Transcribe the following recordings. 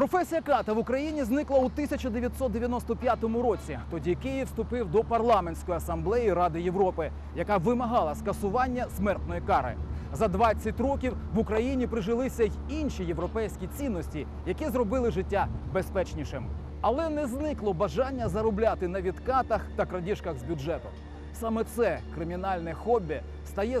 Професія ката в Україні зникла у 1995 році. Тоді Київ вступив до парламентської асамблеї Ради Європи, яка вимагала скасування смертної кари. За 20 років в Україні прижилися й інші європейські цінності, які зробили життя безпечнішим. Але не зникло бажання заробляти на відкатах та крадіжках з бюджету. Саме це кримінальне хобі стає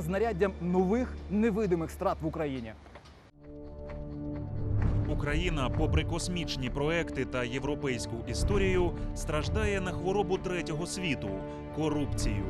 знаряддям нових невидимих страт в Україні. Україна, попри космічні проекти та європейську історію, страждає на хворобу третього світу корупцію.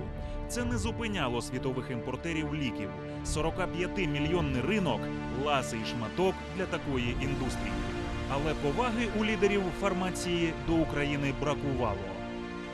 Це не зупиняло світових імпортерів ліків. 45-мільйонний ринок ласий шматок для такої індустрії. Але поваги у лідерів фармації до України бракувало.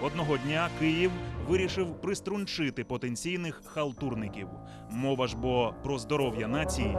Одного дня Київ вирішив приструнчити потенційних халтурників. Мова ж бо про здоров'я нації.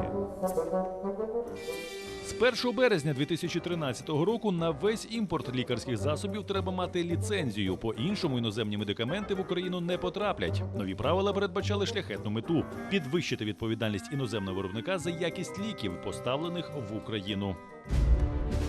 З 1 березня 2013 року на весь імпорт лікарських засобів треба мати ліцензію. По іншому іноземні медикаменти в Україну не потраплять. Нові правила передбачали шляхетну мету підвищити відповідальність іноземного виробника за якість ліків, поставлених в Україну.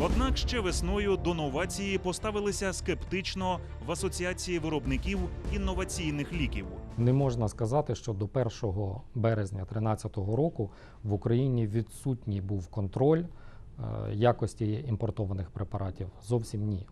Однак ще весною до новації поставилися скептично в асоціації виробників інноваційних ліків. Не можна сказати, що до 1 березня 2013 року в Україні відсутній був контроль якості імпортованих препаратів. Зовсім ні.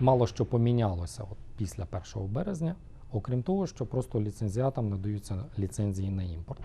Мало що помінялося от після 1 березня, окрім того, що просто ліцензіатам надаються ліцензії на імпорт.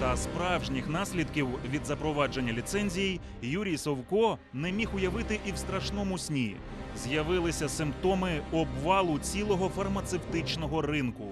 Та справжніх наслідків від запровадження ліцензій Юрій Совко не міг уявити і в страшному сні. З'явилися симптоми обвалу цілого фармацевтичного ринку.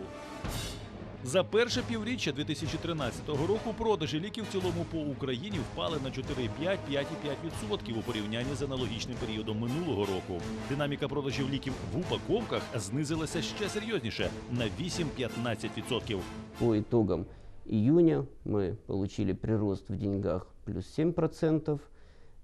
За перше півріччя 2013 року продажі ліків в цілому по Україні впали на 4,5-5,5% у порівнянні з аналогічним періодом минулого року. Динаміка продажів ліків в упаковках знизилася ще серйозніше на 8-15%. По итогам июня мы получили прирост в деньгах плюс 7%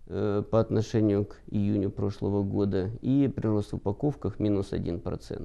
э, по отношению к июню прошлого года и прирост в упаковках минус 1%.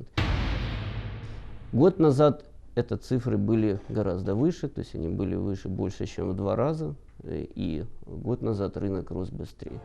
Год назад это цифры были гораздо выше, то есть они были выше больше, чем в два раза, э, и год назад рынок рос быстрее.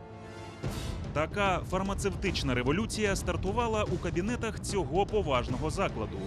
Така фармацевтична революція стартувала у кабінетах цього поважного закладу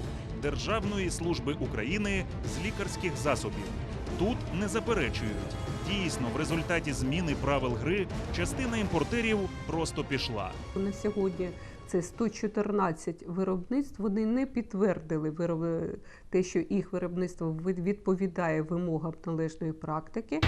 Державної служби України з лікарських засобів. Тут не заперечують. Дійсно, в результаті зміни правил гри частина імпортерів просто пішла. На сьогодні це 114 виробництв. Вони не підтвердили вироб- те, що їх виробництво відповідає вимогам належної практики.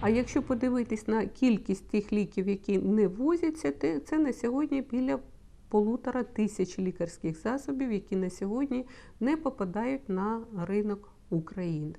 А якщо подивитись на кількість тих ліків, які не возяться, це на сьогодні біля полутора тисяч лікарських засобів, які на сьогодні не попадають на ринок України.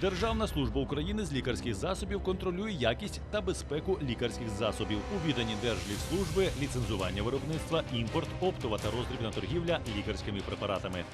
Державна служба України з лікарських засобів контролює якість та безпеку лікарських засобів у відданні Держлікслужби, ліцензування виробництва, імпорт, оптова та роздрібна торгівля лікарськими препаратами.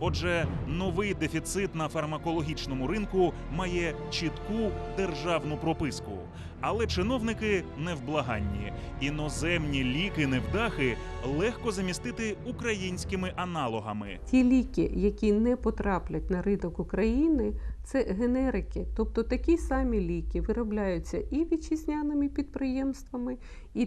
Отже, новий дефіцит на фармакологічному ринку має чітку державну прописку. Але чиновники не вблаганні. Іноземні ліки невдахи легко замістити українськими аналогами. Ті ліки, які не потраплять на ринок України, це генерики. Тобто такі самі ліки виробляються і вітчизняними підприємствами, і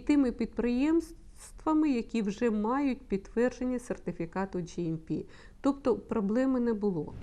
тими підприємствами, які вже мають підтвердження сертифікату GMP. Тобто проблеми не було.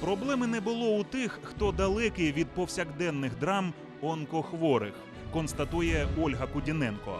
Проблеми не було у тих, хто далекий від повсякденних драм онкохворих, констатує Ольга Кудіненко.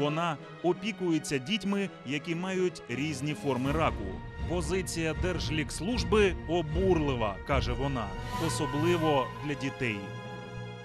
Вона опікується дітьми, які мають різні форми раку. Позиція Держлікслужби обурлива, каже вона, особливо для дітей.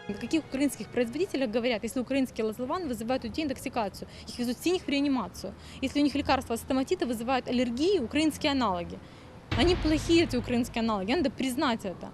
На каких украинских производителях говорят, если украинский лазлован вызывает у детей интоксикацию, их везут синих в реанимацию. Если у них лекарства от стоматита вызывают аллергии, украинские аналоги. Они плохие, эти украинские аналоги, надо признать это.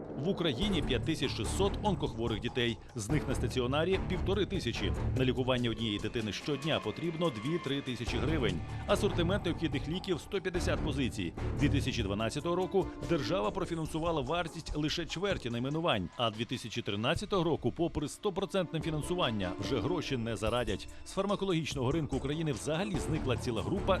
В Україні 5600 онкохворих дітей. З них на стаціонарі півтори тисячі. На лікування однієї дитини щодня потрібно 2-3 тисячі гривень. Асортимент необхідних ліків 150 позицій. 2012 року держава профінансувала вартість лише чверті найменувань. А 2013 року, попри 100% фінансування, вже гроші не зарадять. З фармакологічного ринку України взагалі зникла ціла група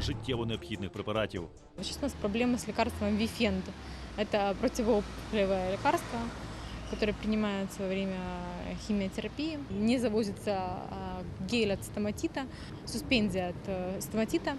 життєво необхідних препаратів. Сейчас у нас проблема с лекарством Вифенд. Это противоопухолевое лекарство. которые принимаются во время химиотерапии. Не завозится а, гель от стоматита, суспензия от э, стоматита,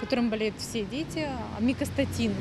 которым болеют все дети, амикостатин.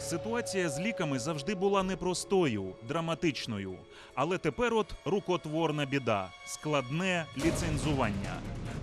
Ситуація з ліками завжди була непростою, драматичною. Але тепер от рукотворна біда, складне ліцензування.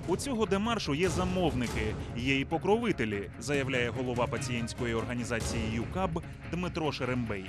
У цього демаршу є замовники, є і покровителі, заявляє голова пацієнтської організації ЮКАБ Дмитро Шерембей.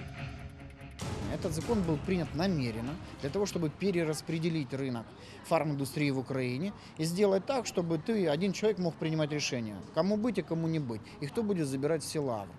Этот закон был принят намеренно для того, чтобы перераспределить рынок фарминдустрии в Украине и сделать так, чтобы ты, один человек, мог принимать решение, кому быть и кому не быть, и кто будет забирать все лавры.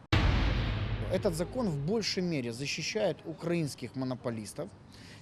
Этот закон в большей мере защищает украинских монополистов,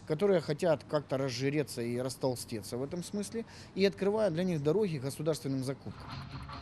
которые хотят как-то разжиреться и растолстеться в этом смысле, и открывает для них дороги к государственным закупкам.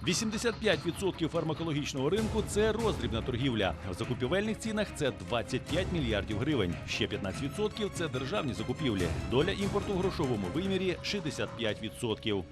85% фармакологічного ринку це роздрібна торгівля. В закупівельних цінах це 25 мільярдів гривень. Ще 15% – це державні закупівлі. Доля імпорту в грошовому вимірі 65%.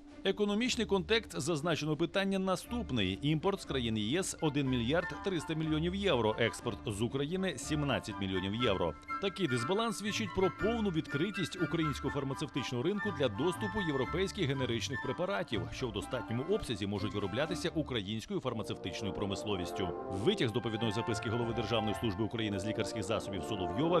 Економічний контекст зазначеного питання наступний: імпорт з країн ЄС 1 мільярд 300 мільйонів євро, експорт з України 17 мільйонів євро. Такий дисбаланс свідчить про повну відкритість українського фармацевтичного ринку для доступу європейських генеричних препаратів, що в достатньому обсязі можуть вироблятися українською фармацевтичною промисловістю. Витяг з доповідної записки голови Державної служби України з лікарських засобів Соловйова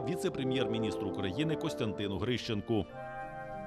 віце-прем'єр-міністру України Костянтину Грищенку.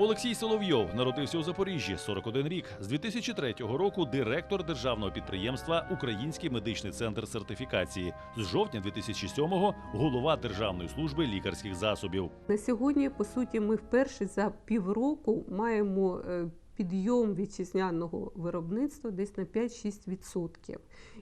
Олексій Соловйов народився у Запоріжжі, 41 рік. З 2003 року директор державного підприємства Український медичний центр сертифікації. З жовтня 2007-го голова Державної служби лікарських засобів. На сьогодні, по суті, ми вперше за півроку маємо е, підйом вітчизняного виробництва десь на 5-6%.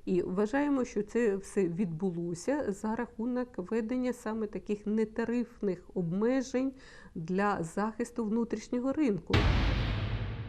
І вважаємо, що це все відбулося за рахунок введення саме таких нетарифних обмежень для захисту внутрішнього ринку.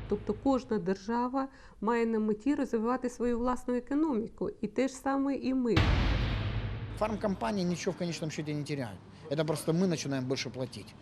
Тобто кожна держава має на меті розвивати свою власну економіку, і те ж саме і ми. Фармкомпании ничего в конечном счете не теряют. Это просто мы начинаем больше платить.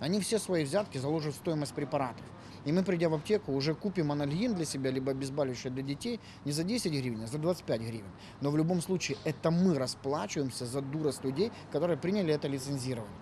Они все свои взятки заложат в стоимость препаратов. И мы, придя в аптеку, уже купим анальгин для себя, либо обезболивающее для детей не за 10 гривен, а за 25 гривен. Но в любом случае это мы расплачиваемся за дурость людей, которые приняли это лицензирование.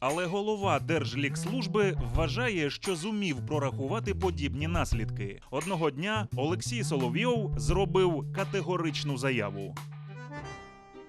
Але голова Держлікслужби вважає, що зумів прорахувати подібні наслідки. Одного дня Олексій Соловйов зробив категоричну заяву.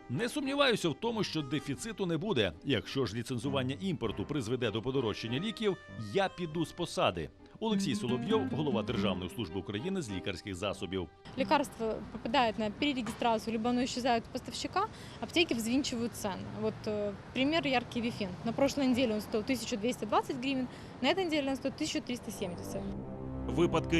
Не сумніваюся в тому, що дефіциту не буде. Якщо ж ліцензування імпорту призведе до подорожчання ліків, я піду з посади. Олексій Соловйов, голова Державної служби України з лікарських засобів. Лекарство попадает на перерегистрацию, либо оно исчезает у поставщика, аптеки взвинчивают цены. Вот э, пример яркий Вифен. На прошлой неделе он стоил 1220 гривен, на этой неделе он стоит 1370. Випадки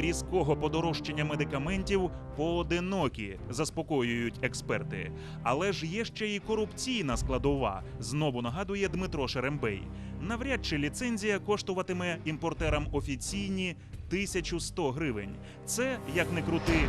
різкого подорожчання медикаментів поодинокі, заспокоюють експерти. Але ж є ще і корупційна складова. Знову нагадує Дмитро Шерембей. Навряд чи ліцензія коштуватиме імпортерам офіційні 1100 гривень. Це, як не крути,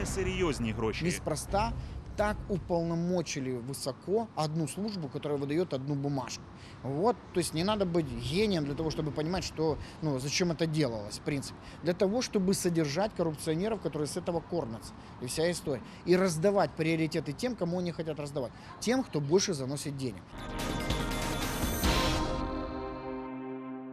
несерйозні гроші. Неспроста так уполномочили высоко одну службу, которая выдает одну бумажку. Вот, то есть не надо быть гением для того, чтобы понимать, что, ну, зачем это делалось, в принципе. Для того, чтобы содержать коррупционеров, которые с этого кормятся. И вся история. И раздавать приоритеты тем, кому они хотят раздавать. Тем, кто больше заносит денег.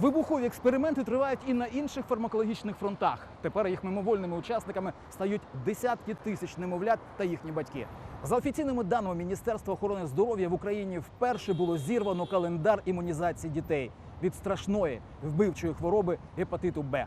Вибухові експерименти тривають і на інших фармакологічних фронтах. Тепер їх мимовольними учасниками стають десятки тисяч немовлят та їхні батьки. За офіційними даними Міністерства охорони здоров'я в Україні вперше було зірвано календар імунізації дітей від страшної вбивчої хвороби гепатиту Б.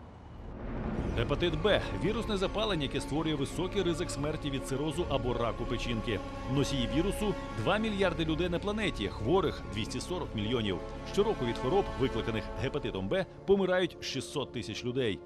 Гепатит Б вірусне запалення, яке створює високий ризик смерті від цирозу або раку печінки. Носії вірусу 2 мільярди людей на планеті, хворих 240 мільйонів. Щороку від хвороб, викликаних гепатитом Б, помирають 600 тисяч людей.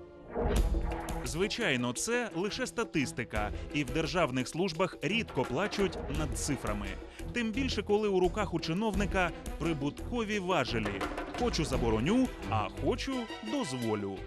Звичайно, це лише статистика, і в державних службах рідко плачуть над цифрами. Тим більше, коли у руках у чиновника прибуткові важелі. Хочу забороню, а хочу дозволю.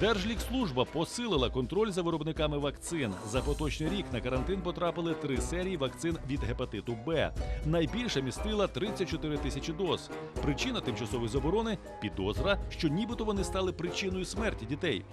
Держлікслужба посилила контроль за виробниками вакцин. За поточний рік на карантин потрапили три серії вакцин від гепатиту Б. Найбільша містила 34 тисячі доз. Причина тимчасової заборони підозра, що нібито вони стали причиною смерті дітей.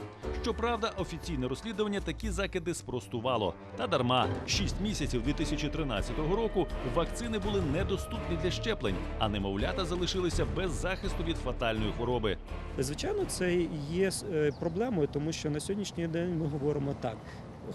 Щоправда, офіційне розслідування такі закиди спростувало. Та дарма, шість місяців 2013 року вакцини були недоступні для щеплень, а немовлята залишилися без захисту від фатальної хвороби. Звичайно, це є е, проблемою, тому що на сьогоднішній день ми говоримо так: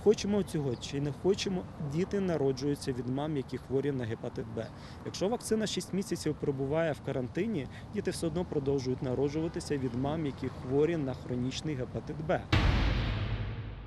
хочемо цього чи не хочемо, діти народжуються від мам, які хворі на гепатит Б. Якщо вакцина 6 місяців перебуває в карантині, діти все одно продовжують народжуватися від мам, які хворі на хронічний гепатит Б.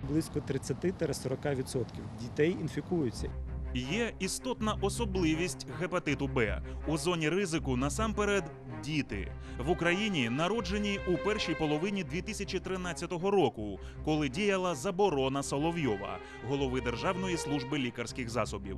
Близько 30-40% дітей інфікуються. Є істотна особливість гепатиту Б. У зоні ризику насамперед діти в Україні народжені у першій половині 2013 року, коли діяла заборона Соловйова, голови Державної служби лікарських засобів.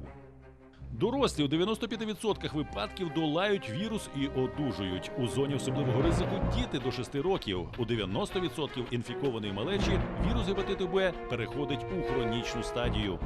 Дорослі у 95% випадків долають вірус і одужують. У зоні особливого ризику діти до 6 років. У 90% інфікованої малечі вірус гепатиту Б переходить у хронічну стадію.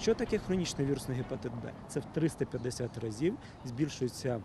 Що таке хронічний вірусний гепатит Б? Це в 350 разів збільшується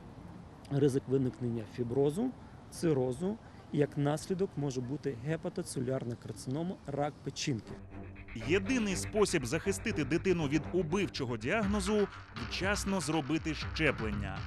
ризик виникнення фіброзу, цирозу, і як наслідок може бути гепатоцелюлярна карцинома, рак печінки. Єдиний спосіб захистити дитину від убивчого діагнозу вчасно зробити щеплення.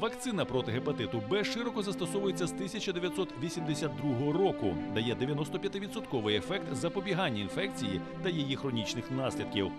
Вакцина проти гепатиту Б широко застосовується з 1982 року, дає 95% ефект запобігання інфекції та її хронічних наслідків.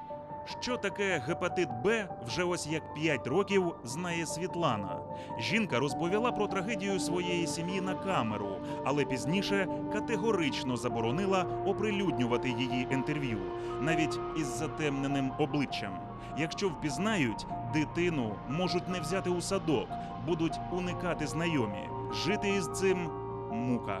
Що таке гепатит Б вже ось як 5 років знає Світлана. Жінка розповіла про трагедію своєї сім'ї на камеру, але пізніше категорично заборонила оприлюднювати її інтерв'ю, навіть із затемненим обличчям. Якщо впізнають, дитину можуть не взяти у садок, будуть уникати знайомі. Жити із цим мука.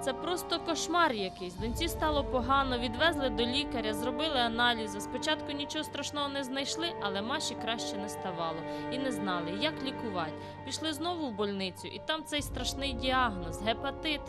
Це просто кошмар якийсь. Доньці стало погано, відвезли до лікаря, зробили аналізи. Спочатку нічого страшного не знайшли, але Маші краще не ставало і не знали, як лікувати. Пішли знову в больницю, і там цей страшний діагноз гепатит.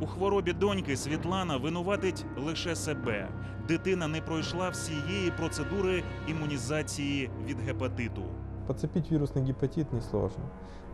У хворобі доньки Світлана винуватить лише себе. Дитина не пройшла всієї процедури імунізації від гепатиту. Подцепить вирусный гепатит несложно.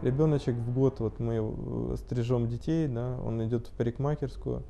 Ребеночек в год, вот мы э, стрижем детей, да, он идет в парикмахерскую,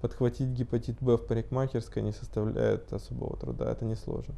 подхватить гепатит Б в парикмахерской не составляет особого труда, это несложно.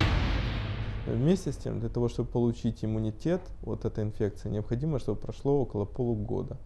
Вместе с тем, для того, чтобы получить иммунитет от этой инфекции, необходимо, чтобы прошло около полугода.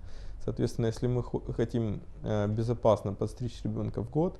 Соответственно, если мы хо- хотим э, безопасно подстричь ребенка в год,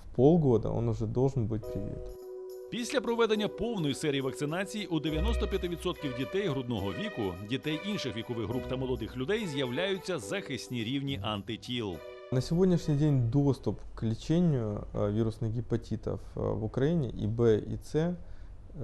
в полгода он уже должен быть привит. Після проведення повної серії вакцинації у 95% дітей грудного віку, дітей інших вікових груп та молодих людей з'являються захисні рівні антитіл. На сегодняшний день доступ к лечению э, вирусных гепатитов э, в Украине и Б, и С э,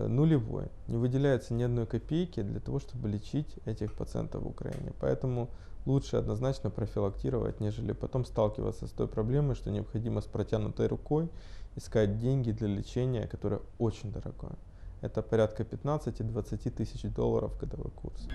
нулевой. Не выделяется ни одной копейки для того, чтобы лечить этих пациентов в Украине. Поэтому лучше однозначно профилактировать, нежели потом сталкиваться с той проблемой, что необходимо с протянутой рукой искать деньги для лечения, которое очень дорогое. Это порядка 15-20 тысяч долларов годовой курс.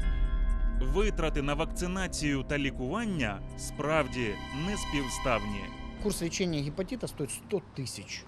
Витрати на вакцинацію та лікування справді неспівставні. Курс лечения гепатита стоит 100 тысяч.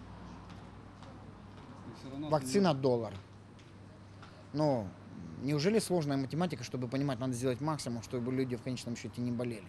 Вакцина доллар. Но неужели сложная математика, чтобы понимать, надо сделать максимум, чтобы люди в конечном счете не болели?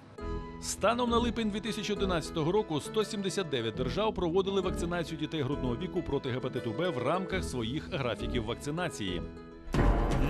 Станом на липень 2011 року 179 держав проводили вакцинацію дітей грудного віку проти гепатиту Б в рамках своїх графіків вакцинації.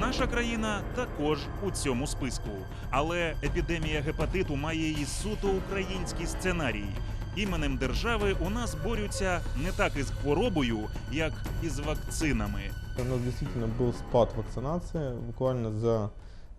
Наша країна також у цьому списку. Але епідемія гепатиту має і суто український сценарій. Іменем держави у нас борються не так із хворобою, як із вакцинами. У нас действительно был спад вакцинации. Буквально за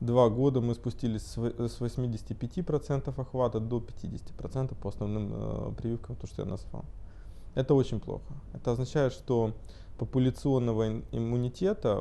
два года мы спустились с во- с 85% охвата до 50% по основным э, прививкам, то, что я назвал. Это очень плохо. Это означает, что популяционного ин- иммунитета э,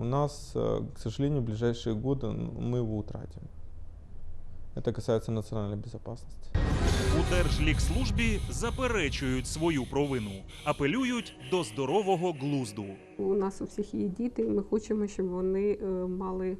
у нас, э, к сожалению, в ближайшие годы н- мы его утратим. Это касается национальной безопасности. У Держлікслужбі заперечують свою провину, апелюють до здорового глузду. У нас у всіх є діти, і ми хочемо, щоб вони е, мали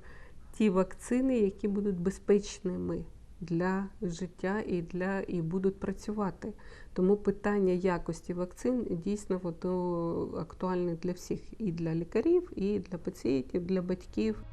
ті вакцини, які будуть безпечними для життя і для і будуть працювати. Тому питання якості вакцин дійсно воно актуальне для всіх і для лікарів, і для пацієнтів, для батьків.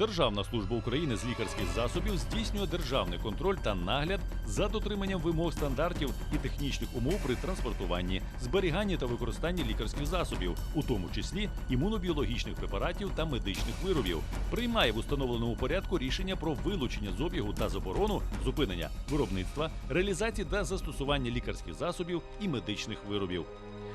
Державна служба України з лікарських засобів здійснює державний контроль та нагляд за дотриманням вимог стандартів і технічних умов при транспортуванні, зберіганні та використанні лікарських засобів, у тому числі імунобіологічних препаратів та медичних виробів, приймає в установленому порядку рішення про вилучення з обігу та заборону зупинення виробництва, реалізації та застосування лікарських засобів і медичних виробів.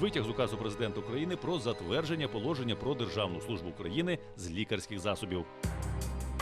Витяг з указу президента України про затвердження положення про державну службу України з лікарських засобів.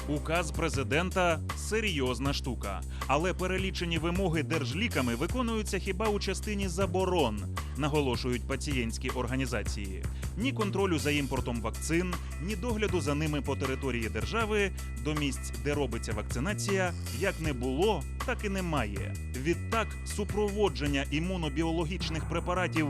Указ президента серйозна штука, але перелічені вимоги держліками виконуються хіба у частині заборон, наголошують пацієнтські організації. Ні контролю за імпортом вакцин, ні догляду за ними по території держави до місць, де робиться вакцинація, як не було, так і немає. Відтак, супроводження імунобіологічних препаратів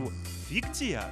фікція.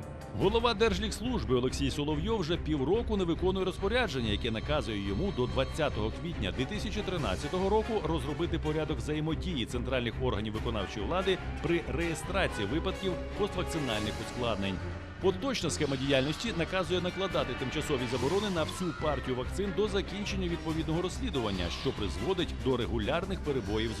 Голова Держлікслужби Олексій Соловйов вже півроку не виконує розпорядження, яке наказує йому до 20 квітня 2013 року розробити порядок взаємодії центральних органів виконавчої влади при реєстрації випадків поствакцинальних ускладнень. Поточна схема діяльності наказує накладати тимчасові заборони на всю партію вакцин до закінчення відповідного розслідування, що призводить до регулярних перебоїв з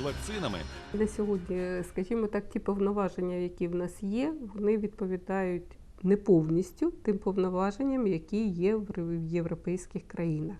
вакцинами. На сьогодні, скажімо так, ті повноваження, які в нас є, вони відповідають не повністю тим повноваженням, які є в європейських країнах.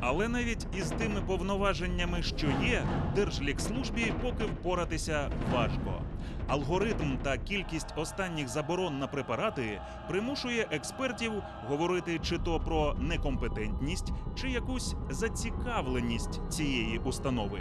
Але навіть із тими повноваженнями, що є, Держлікслужбі поки впоратися важко. Алгоритм та кількість останніх заборон на препарати примушує експертів говорити чи то про некомпетентність, чи якусь зацікавленість цієї установи.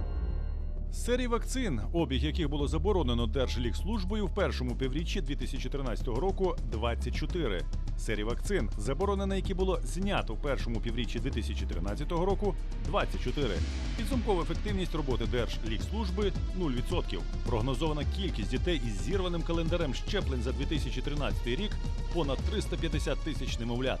Серії вакцин, обіг яких було заборонено Держлікслужбою в першому півріччі 2013 року 24. Серії вакцин, заборонена які було знято в першому півріччі 2013 року 24. Підсумкова ефективність роботи Держлікслужби 0%. Прогнозована кількість дітей із зірваним календарем щеплень за 2013 рік понад 350 тисяч немовлят.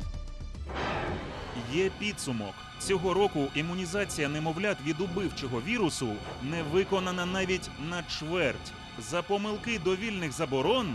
Є підсумок. Цього року імунізація немовлят від убивчого вірусу не виконана навіть на чверть. За помилки довільних заборон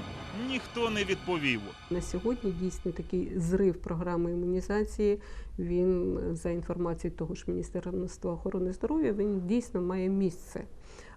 ніхто не відповів. На сьогодні дійсно такий зрив програми імунізації. Він, за інформацією того ж Міністерства охорони здоров'я, він дійсно має місце.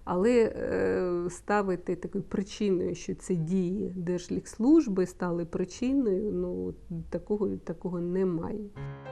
Але е, ставити такою причиною, що це дії Держлікслужби стали причиною, ну такого, такого немає.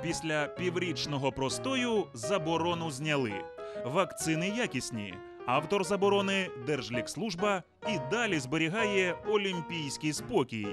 Після піврічного простою заборону зняли. Вакцини якісні. Автор заборони Держлікслужба і далі зберігає олімпійський спокій.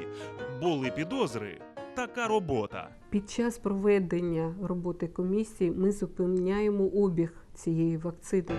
Були підозри. Така робота. Під час проведення роботи комісії ми зупиняємо обіг цієї вакцини.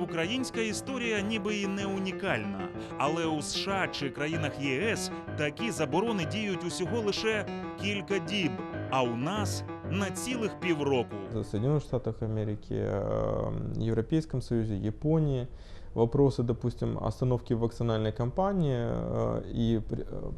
Українська історія ніби і не унікальна, але у США чи країнах ЄС такі заборони діють усього лише кілька діб, а у нас на цілих півроку. В Соединенных Штатах Америки, э, Европейском Союзе, Японии вопросы, допустим, остановки вакцинальной кампании э, и при- э,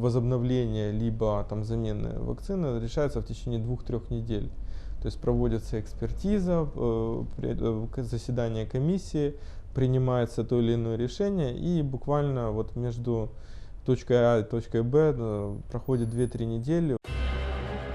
возобновления либо там замены вакцины решаются в течение двух-трех недель. То есть проводится экспертиза, э, при- э, к- заседание комиссии, принимается то или иное решение, и буквально вот между точкой А и точкой Б э, проходит 2-3 недели,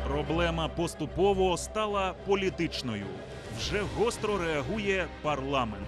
Проблема поступово стала політичною. Вже гостро реагує парламент.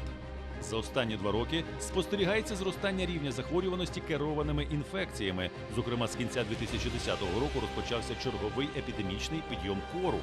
За останні два роки спостерігається зростання рівня захворюваності керованими інфекціями. Зокрема, з кінця 2010 року розпочався черговий епідемічний підйом кору.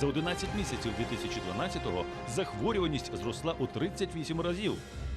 За 11 місяців 2012-го захворюваність зросла у 38 разів.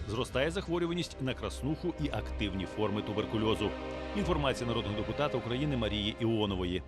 Зростає захворюваність на краснуху і активні форми туберкульозу. Інформація народного депутата України Марії Іонової.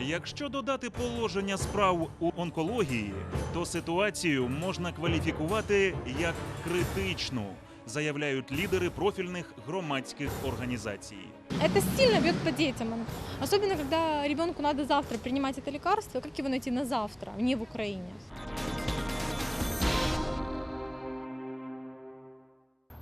Якщо додати положення справ у онкології, то ситуацію можна кваліфікувати як критичну, заявляють лідери профільних громадських організацій. Это сильно бьет по детям. Особенно, когда ребенку надо завтра принимать это лекарство. Как его найти на завтра, не в Украине?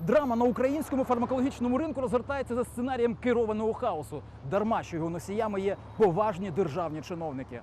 Драма на українському фармакологічному ринку розгортається за сценарієм керованого хаосу. Дарма, що його носіями є поважні державні чиновники.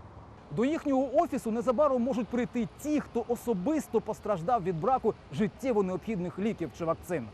До їхнього офісу незабаром можуть прийти ті, хто особисто постраждав від браку життєво необхідних ліків чи вакцин.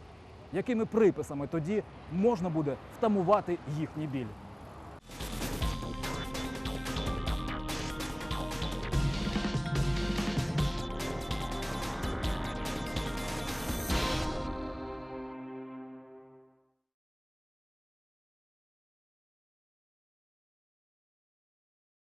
Якими приписами тоді можна буде втамувати їхній біль?